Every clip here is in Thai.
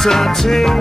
เธอทิ้ง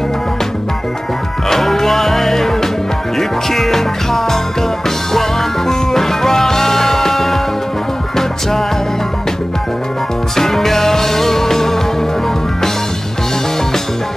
เอาไว้อยู่เคียงข้างกับความปวดร้าวหัวใจที่เหงา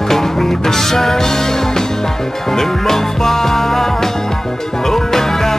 คงมีแต่ฉันนั่งมองฟ้าภาวนา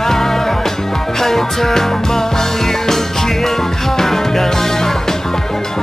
ให้เธอมาอยู่เคียงข้างกัน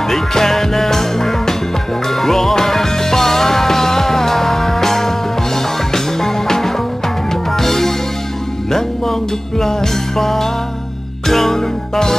ได้แค่นั้นวอ องดูปลายฟ้าเคราน้ำตา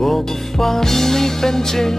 บอกว่าฝันไม่เป็นจริง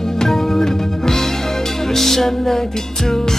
และฉันเองที่ทุก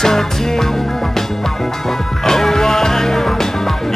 เธอทิ้งเอาไว้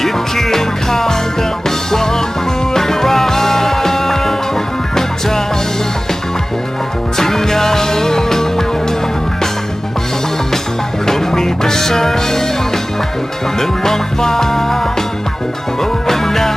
ยืนเคียงข้างกับความปวดร้าวหัวใจที่เหงาคงมีแต่ฉันนั่งมองฟ้าภาวนา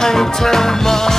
ให้เธอมา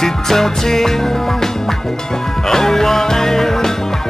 ที่เธอทิ้งเอาไว้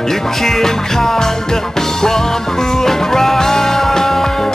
อยู่เคียงข้างกับความปวดร้าว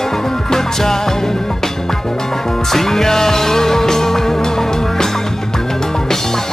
หัวใจที่เหงา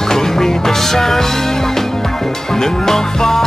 คงมีแต่ฉันนั่งมองฟ้า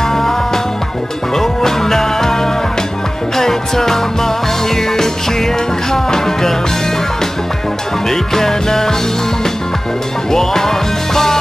ภาวนาให้เธอมาอยู่เคียงข้างกันได้แค่นั้น วอนฟ้า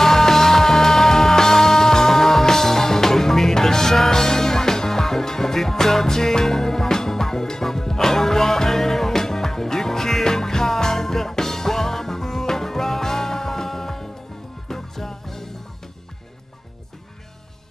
คงมีแต่